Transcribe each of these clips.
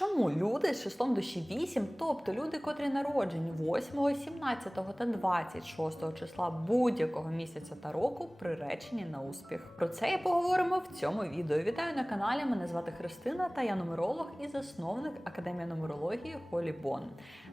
Чому люди з числом душі 8, тобто люди, котрі народжені 8, 17 та 26 числа будь-якого місяця та року, приречені на успіх? Про це і поговоримо в цьому відео. Вітаю на каналі. Мене звати Христина та я нумеролог і засновник Академії нумерології Холі Бон.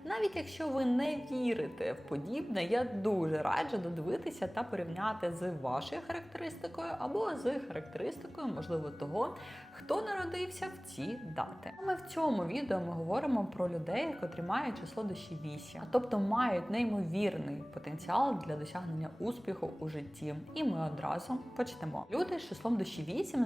Навіть якщо ви не вірите в подібне, я дуже раджу додивитися та порівняти з вашою характеристикою або з характеристикою, можливо, того, хто народився в ці дати. Саме в цьому відео ми говоримо про людей, котрі мають число душі 8, а тобто мають неймовірний потенціал для досягнення успіху у житті. І ми одразу почнемо. Люди з числом душі 8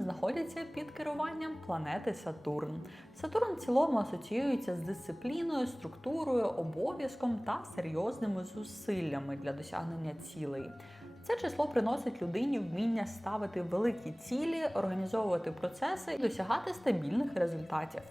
знаходяться під керуванням планети Сатурн. Сатурн в цілому асоціюється з дисципліною, структурою, обов'язком та серйозними зусиллями для досягнення цілей. Це число приносить людині вміння ставити великі цілі, організовувати процеси і досягати стабільних результатів.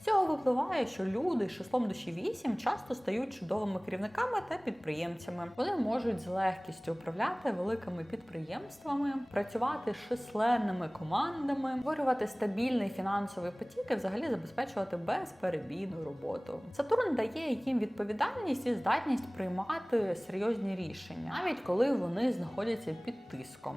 Цього випливає, що люди з числом душі 8 часто стають чудовими керівниками та підприємцями. Вони можуть з легкістю управляти великими підприємствами, працювати з численними командами, створювати стабільний фінансовий потік і взагалі забезпечувати безперебійну роботу. Сатурн дає їм відповідальність і здатність приймати серйозні рішення, навіть коли вони знаходяться під тиском.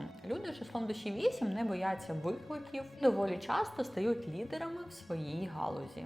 Люди з числом душі 8 не бояться викликів, і доволі часто стають лідерами в своїй галузі.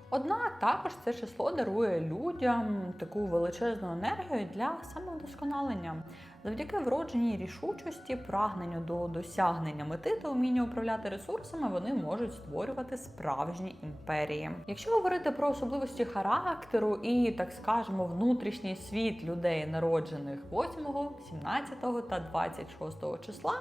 Однак також це число дарує людям таку величезну енергію для самовдосконалення. Завдяки вродженій рішучості, прагненню до досягнення мети та умінню управляти ресурсами, вони можуть створювати справжні імперії. Якщо говорити про особливості характеру і, так скажемо, внутрішній світ людей, народжених 8, 17 та 26 числа,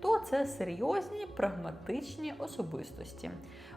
то це серйозні прагматичні особистості.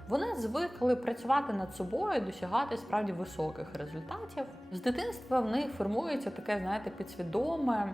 Вони звикли працювати над собою, досягати справді високих результатів. З дитинства в них формується таке, знаєте, підсвідоме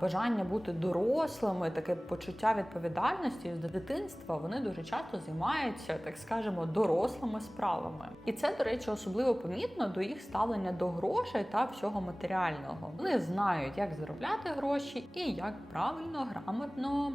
бажання бути дорослими, таке почуття відповідальності. З дитинства вони дуже часто займаються, так скажемо, дорослими справами. І це, до речі, особливо помітно до їх ставлення до грошей та всього матеріального. Вони знають, як заробляти гроші і як правильно, грамотно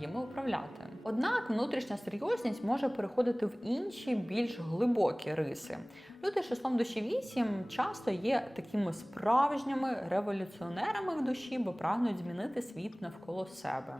їми управляти. Однак внутрішня серйозність може переходити в інші більш глибокі риси. Люди з числом душі 8 часто є такими справжніми революціонерами в душі, бо прагнуть змінити світ навколо себе.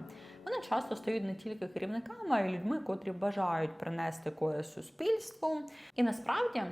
Вони часто стають не тільки керівниками, а й людьми, котрі бажають принести користь суспільству. І насправді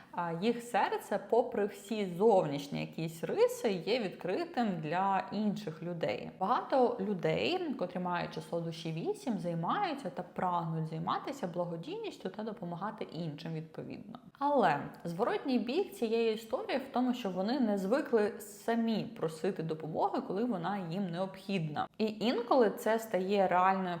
їх серце, попри всі зовнішні якісь риси, є відкритим для інших людей. Багато людей, котрі мають число душі 8, займаються та прагнуть займатися благодійністю та допомагати іншим відповідно. Але зворотній бік цієї історії в тому, що вони не звикли самі просити допомоги, коли вона їм необхідна. І інколи це стає реальною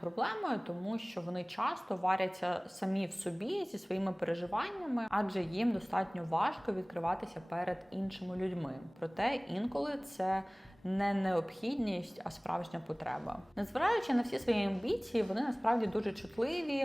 проблемою, тому що вони часто варяться самі в собі зі своїми переживаннями, адже їм достатньо важко відкриватися перед іншими людьми. Проте інколи це не необхідність, а справжня потреба. Незважаючи на всі свої амбіції, вони насправді дуже чутливі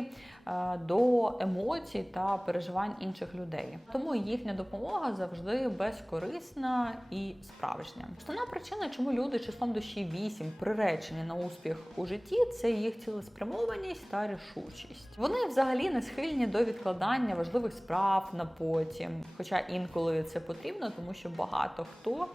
е, до емоцій та переживань інших людей. Тому їхня допомога завжди безкорисна і справжня. Основна причина, чому люди числом душі 8 приречені на успіх у житті, це їх цілеспрямованість та рішучість. Вони взагалі не схильні до відкладання важливих справ на потім, хоча інколи це потрібно, тому що багато хто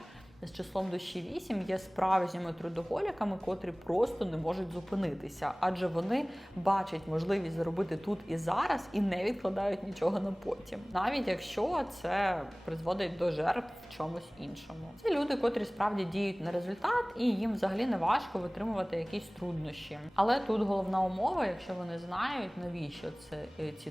з числом душі 8 є справжніми трудоголіками, котрі просто не можуть зупинитися, адже вони бачать можливість заробити тут і зараз і не відкладають нічого на потім, навіть якщо це призводить до жертв в чомусь іншому. Це люди, котрі справді діють на результат, і їм взагалі не важко витримувати якісь труднощі. Але тут головна умова, якщо вони знають, навіщо це е, ці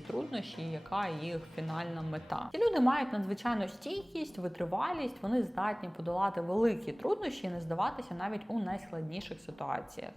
труднощі, яка їх фінальна мета. Ці люди мають надзвичайну стійкість, витривалість, вони здатні подолати великі труднощі і не здаватися навіть у найскладніших ситуаціях.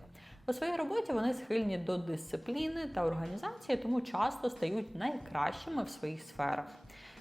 У своїй роботі вони схильні до дисципліни та організації, тому часто стають найкращими в своїх сферах.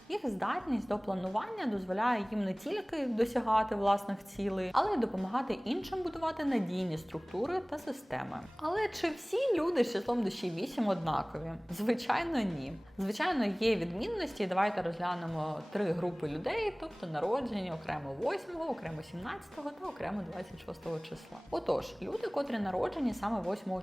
Їх здатність до планування дозволяє їм не тільки досягати власних цілей, але й допомагати іншим будувати надійні структури та системи. Але чи всі люди з числом душі 8 однакові? Звичайно, ні. Звичайно, є відмінності. Давайте розглянемо три групи людей, тобто народжені окремо 8, окремо 17 та окремо 26 числа. Отож, люди, котрі народжені саме 8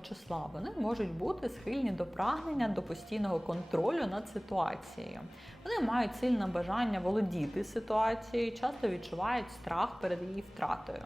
числа, вони можуть бути схильні до прагнення до постійного контролю над ситуацією. Вони мають сильне бажання володіти ситуацією, часто відчувають страх перед її втратою.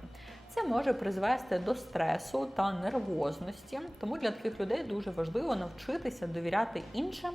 Це може призвести до стресу та нервозності, тому для таких людей дуже важливо навчитися довіряти іншим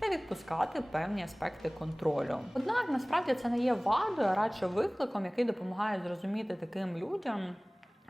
та відпускати певні аспекти контролю. Однак насправді це не є вадою, а радше викликом, який допомагає зрозуміти таким людям.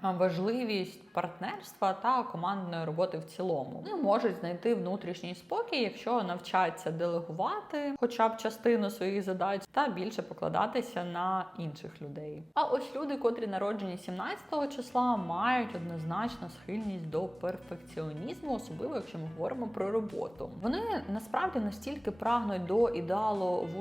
Важливість партнерства та командної роботи в цілому вони можуть знайти внутрішній спокій, якщо навчаться делегувати хоча б частину своїх задач та більше покладатися на інших людей. А ось люди, котрі народжені 17 числа, мають однозначно схильність до перфекціонізму, особливо якщо ми говоримо про роботу. Вони насправді настільки прагнуть до ідеалу в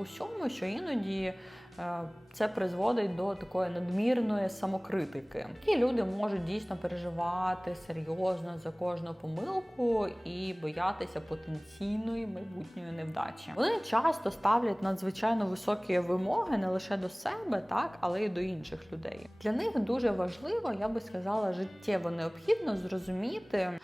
усьому, що іноді. Е, Це призводить до такої надмірної самокритики. Такі люди можуть дійсно переживати серйозно за кожну помилку і боятися потенційної майбутньої невдачі. Вони часто ставлять надзвичайно високі вимоги не лише до себе, так але й до інших людей. Для них дуже важливо, я би сказала, життєво необхідно зрозуміти,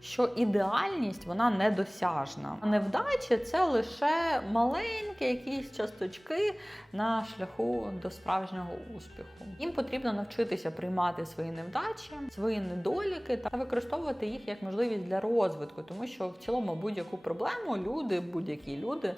що ідеальність вона недосяжна. А невдачі це лише маленькі якісь часточки на шляху до справжнього успіху. Їм потрібно навчитися приймати свої невдачі, свої недоліки та використовувати їх як можливість для розвитку, тому що в цілому будь-яку проблему люди, будь-які люди е,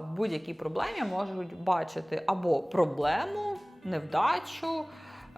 в будь-якій проблемі можуть бачити або проблему, невдачу.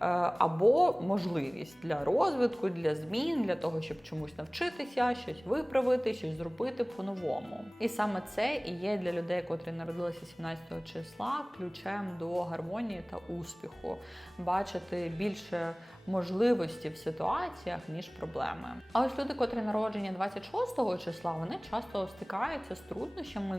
Е, Або можливість для розвитку, для змін, для того, щоб чомусь навчитися, щось виправити, щось зробити по-новому. І саме це і є для людей, котрі народилися 17 числа, ключем до гармонії та успіху, бачити більше можливості в ситуаціях, ніж проблеми. А ось люди, котрі народжені 26 числа, вони часто стикаються з труднощами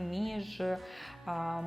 між е,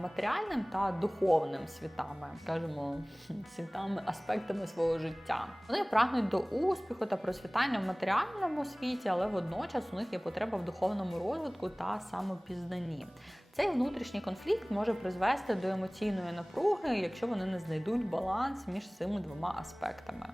матеріальним та духовним світами, скажімо, світами, аспектами свого життя. Вони прагнуть до успіху та процвітання в матеріальному світі, але водночас у них є потреба в духовному розвитку та самопізнанні. Цей внутрішній конфлікт може призвести до емоційної напруги, якщо вони не знайдуть баланс між цими двома аспектами.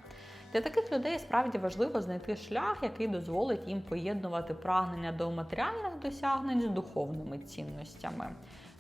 Для таких людей справді важливо знайти шлях, який дозволить їм поєднувати прагнення до матеріальних досягнень з духовними цінностями.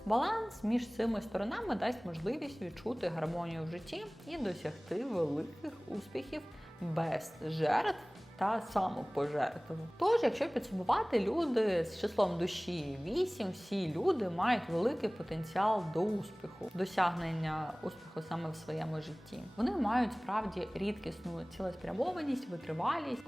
Баланс між цими сторонами дасть можливість відчути гармонію в житті і досягти великих успіхів без жертв та самопожертв. Тож, якщо підсумувати, люди з числом душі 8, всі люди мають великий потенціал до успіху, досягнення успіху саме в своєму житті. Вони мають справді рідкісну цілеспрямованість, витривалість,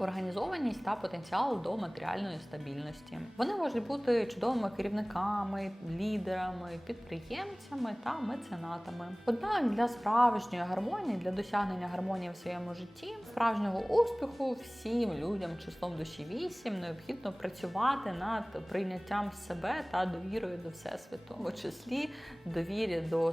організованість та потенціал до матеріальної стабільності. Вони можуть бути чудовими керівниками, лідерами, підприємцями та меценатами. Однак для справжньої гармонії, для досягнення гармонії в своєму житті, справжнього успіху, всім людям числом душі 8 необхідно працювати над прийняттям себе та довірою до всесвіту, у числі довірі до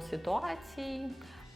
ситуацій.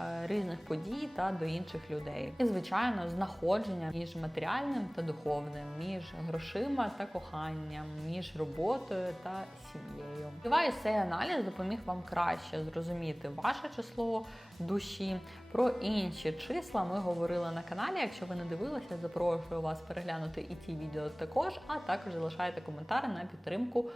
Е, Різних подій та до інших людей, і звичайно, знаходження між матеріальним та духовним, між грошима та коханням, між роботою та сім'єю. Сподіваюся, цей аналіз допоміг вам краще зрозуміти ваше число душі. Про інші числа ми говорили на каналі. Якщо ви не дивилися, запрошую вас переглянути і ті відео також, а також залишайте коментари на підтримку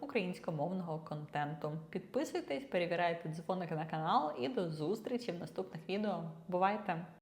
українськомовного контенту. Підписуйтесь, перевіряйте дзвоник на канал і до зустрічі в наступних відео. Бувайте!